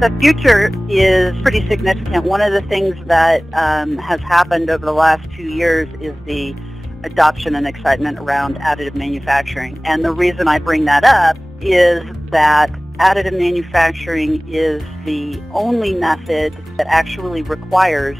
The future is pretty significant. One of the things that um, has happened over the last two years is the adoption and excitement around additive manufacturing. And the reason I bring that up is that additive manufacturing is the only method that actually requires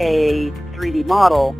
a 3D model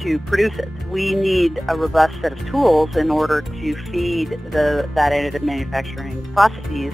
to produce it. We need a robust set of tools in order to feed the, that additive manufacturing processes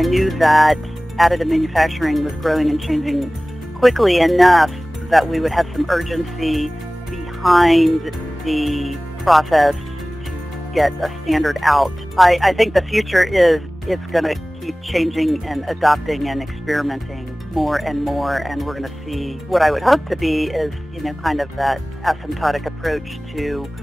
I knew that additive manufacturing was growing and changing quickly enough that we would have some urgency behind the process to get a standard out. I, I think the future is it's going to keep changing and adopting and experimenting more and more and we're going to see what I would hope to be is, you know, kind of that asymptotic approach to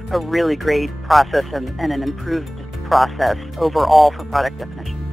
a really great process and, and an improved process overall for product definition.